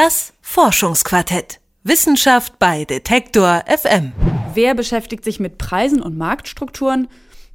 Das Forschungsquartett. Wissenschaft bei Detektor FM. Wer beschäftigt sich mit Preisen und Marktstrukturen?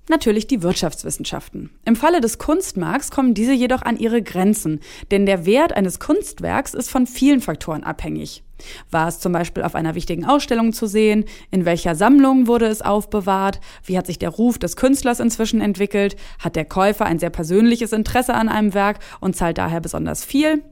Natürlich die Wirtschaftswissenschaften. Im Falle des Kunstmarkts kommen diese jedoch an ihre Grenzen, denn der Wert eines Kunstwerks ist von vielen Faktoren abhängig. War es zum Beispiel auf einer wichtigen Ausstellung zu sehen? In welcher Sammlung wurde es aufbewahrt? Wie hat sich der Ruf des Künstlers inzwischen entwickelt? Hat der Käufer ein sehr persönliches Interesse an einem Werk und zahlt daher besonders viel?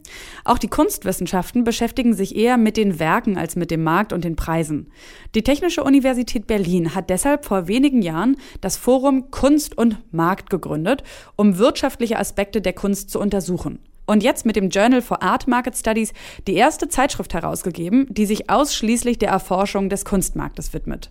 Auch die Kunstwissenschaften beschäftigen sich eher mit den Werken als mit dem Markt und den Preisen. Die Technische Universität Berlin hat deshalb vor wenigen Jahren das Forum Kunst und Markt gegründet, um wirtschaftliche Aspekte der Kunst zu untersuchen und jetzt mit dem Journal for Art Market Studies die erste Zeitschrift herausgegeben, die sich ausschließlich der Erforschung des Kunstmarktes widmet.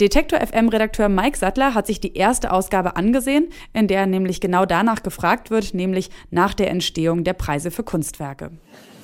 Detektor FM-Redakteur Mike Sattler hat sich die erste Ausgabe angesehen, in der nämlich genau danach gefragt wird, nämlich nach der Entstehung der Preise für Kunstwerke.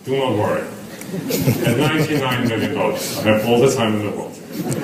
Do not worry.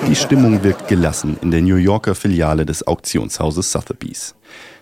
Die Stimmung wirkt gelassen in der New Yorker Filiale des Auktionshauses Sotheby's.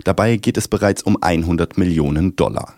Dabei geht es bereits um 100 Millionen Dollar.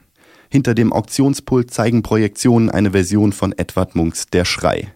Hinter dem Auktionspult zeigen Projektionen eine Version von Edward Munchs Der Schrei.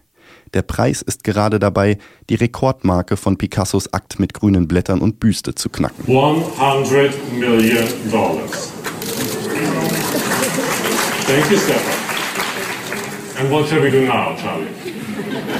Der Preis ist gerade dabei, die Rekordmarke von Picassos Akt mit grünen Blättern und Büste zu knacken. 100 Million Dollars. Thank you, Stefan. And what shall we do now, Charlie?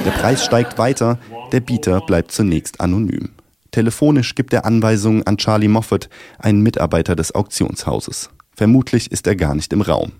Der Preis steigt weiter, der Bieter bleibt zunächst anonym. Telefonisch gibt er Anweisungen an Charlie Moffat, einen Mitarbeiter des Auktionshauses. Vermutlich ist er gar nicht im Raum.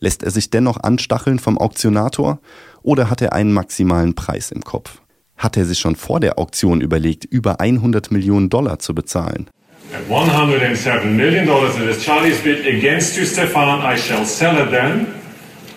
Lässt er sich dennoch anstacheln vom Auktionator oder hat er einen maximalen Preis im Kopf? Hat er sich schon vor der Auktion überlegt, über 100 Millionen Dollar zu bezahlen? At 107 million dollars it is Charlie's bid against you, Stefan. I shall sell it then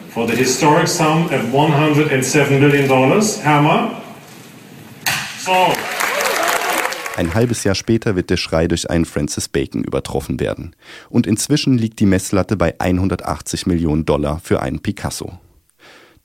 for the historic sum at 107 million dollars. Hammer. So. Ein halbes Jahr später wird der Schrei durch einen Francis Bacon übertroffen werden. Und inzwischen liegt die Messlatte bei 180 Millionen Dollar für einen Picasso.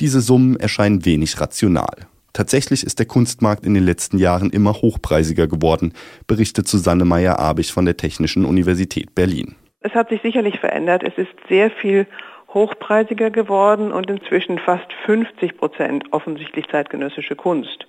Diese Summen erscheinen wenig rational. Tatsächlich ist der Kunstmarkt in den letzten Jahren immer hochpreisiger geworden, berichtet Susanne Meyer-Abich von der Technischen Universität Berlin. Es hat sich sicherlich verändert. Es ist sehr viel hochpreisiger geworden und inzwischen fast 50 Prozent offensichtlich zeitgenössische Kunst.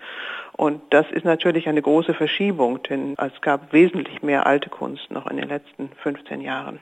Und das ist natürlich eine große Verschiebung, denn es gab wesentlich mehr alte Kunst noch in den letzten 15 Jahren.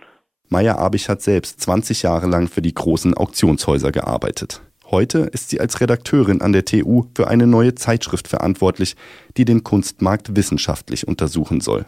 Maya Abich hat selbst 20 Jahre lang für die großen Auktionshäuser gearbeitet. Heute ist sie als Redakteurin an der TU für eine neue Zeitschrift verantwortlich, die den Kunstmarkt wissenschaftlich untersuchen soll.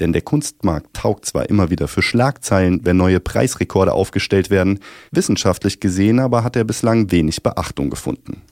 Denn der Kunstmarkt taugt zwar immer wieder für Schlagzeilen, wenn neue Preisrekorde aufgestellt werden, wissenschaftlich gesehen aber hat er bislang wenig Beachtung gefunden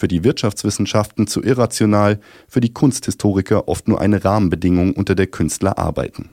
für die Wirtschaftswissenschaften zu irrational, für die Kunsthistoriker oft nur eine Rahmenbedingung, unter der Künstler arbeiten.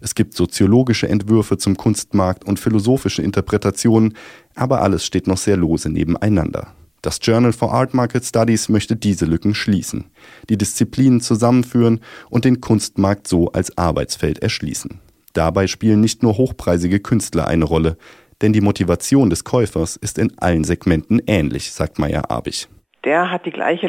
Es gibt soziologische Entwürfe zum Kunstmarkt und philosophische Interpretationen, aber alles steht noch sehr lose nebeneinander. Das Journal for Art Market Studies möchte diese Lücken schließen, die Disziplinen zusammenführen und den Kunstmarkt so als Arbeitsfeld erschließen. Dabei spielen nicht nur hochpreisige Künstler eine Rolle, denn die Motivation des Käufers ist in allen Segmenten ähnlich, sagt Meyer Abich der hat die gleiche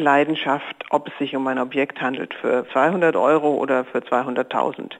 Leidenschaft, ob es sich um ein Objekt handelt für 200 Euro oder für 200.000.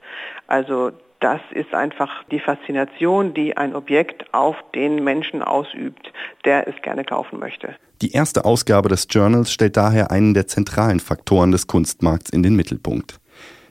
Also das ist einfach die Faszination, die ein Objekt auf den Menschen ausübt, der es gerne kaufen möchte. Die erste Ausgabe des Journals stellt daher einen der zentralen Faktoren des Kunstmarkts in den Mittelpunkt.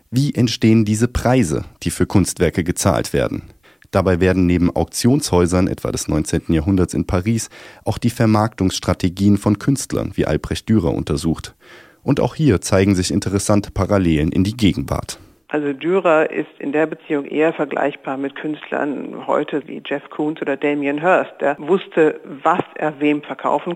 Wie entstehen diese Preise, die für Kunstwerke gezahlt werden? Dabei werden neben Auktionshäusern etwa des 19. Jahrhunderts in Paris auch die Vermarktungsstrategien von Künstlern wie Albrecht Dürer untersucht. Und auch hier zeigen sich interessante Parallelen in die Gegenwart. Also Dürer ist in der Beziehung eher vergleichbar mit Künstlern heute wie Jeff Koons oder Damien Hirst. Der wusste, was er wem verkaufen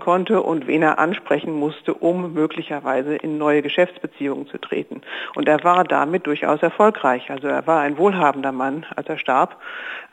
konnte und wen er ansprechen musste, um möglicherweise in neue Geschäftsbeziehungen zu treten. Und er war damit durchaus erfolgreich. Also er war ein wohlhabender Mann, als er starb,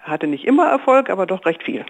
hatte nicht immer Erfolg, aber doch recht viel.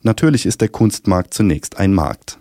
Natürlich ist der Kunstmarkt zunächst ein Markt.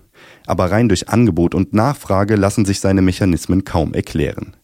Aber rein durch Angebot und Nachfrage lassen sich seine Mechanismen kaum erklären.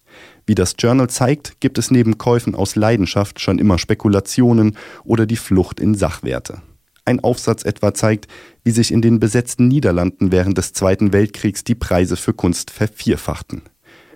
Wie das Journal zeigt, gibt es neben Käufen aus Leidenschaft schon immer Spekulationen oder die Flucht in Sachwerte. Ein Aufsatz etwa zeigt, wie sich in den besetzten Niederlanden während des Zweiten Weltkriegs die Preise für Kunst vervierfachten.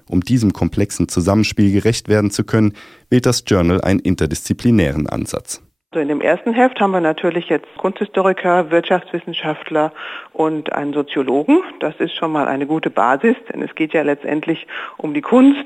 Um diesem komplexen Zusammenspiel gerecht werden zu können, wählt das Journal einen interdisziplinären Ansatz. in dem ersten Heft haben wir natürlich jetzt Kunsthistoriker, Wirtschaftswissenschaftler und einen Soziologen. Das ist schon mal eine gute Basis, denn es geht ja letztendlich um die Kunst,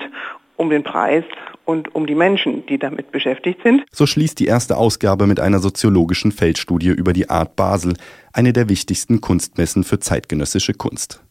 um den Preis und um die Menschen, die damit beschäftigt sind. So schließt die erste Ausgabe mit einer soziologischen Feldstudie über die Art Basel, eine der wichtigsten Kunstmessen für zeitgenössische Kunst.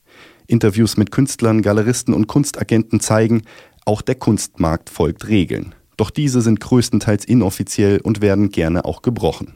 Interviews mit Künstlern, Galeristen und Kunstagenten zeigen, auch der Kunstmarkt folgt Regeln. Doch diese sind größtenteils inoffiziell und werden gerne auch gebrochen.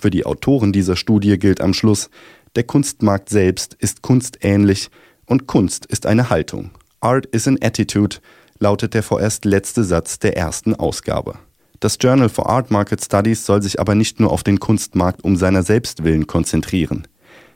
Für die Autoren dieser Studie gilt am Schluss, der Kunstmarkt selbst ist kunstähnlich und Kunst ist eine Haltung. Art is an attitude, lautet der vorerst letzte Satz der ersten Ausgabe. Das Journal for Art Market Studies soll sich aber nicht nur auf den Kunstmarkt um seiner selbst willen konzentrieren.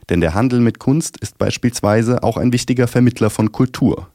Denn der Handel mit Kunst ist beispielsweise auch ein wichtiger Vermittler von Kultur.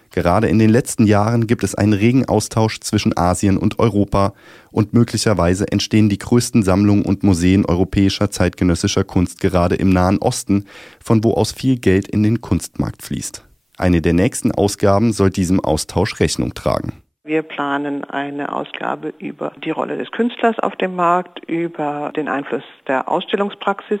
Gerade in den letzten Jahren gibt es einen regen Austausch zwischen Asien und Europa und möglicherweise entstehen die größten Sammlungen und Museen europäischer zeitgenössischer Kunst gerade im Nahen Osten, von wo aus viel Geld in den Kunstmarkt fließt. Eine der nächsten Ausgaben soll diesem Austausch Rechnung tragen. Wir planen eine Ausgabe über die Rolle des Künstlers auf dem Markt, über den Einfluss der Ausstellungspraxis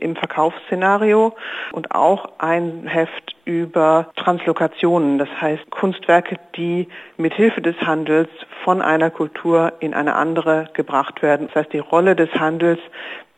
im Verkaufsszenario und auch ein Heft über Translokationen, das heißt Kunstwerke, die mit Hilfe des Handels von einer Kultur in eine andere gebracht werden. Das heißt die Rolle des Handels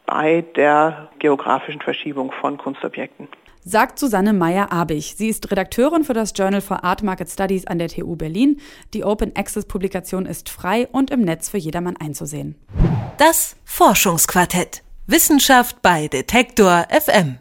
bei der geografischen Verschiebung von Kunstobjekten sagt Susanne Meyer-Abich. Sie ist Redakteurin für das Journal for Art Market Studies an der TU Berlin. Die Open Access Publikation ist frei und im Netz für jedermann einzusehen. Das Forschungsquartett. Wissenschaft bei Detektor FM.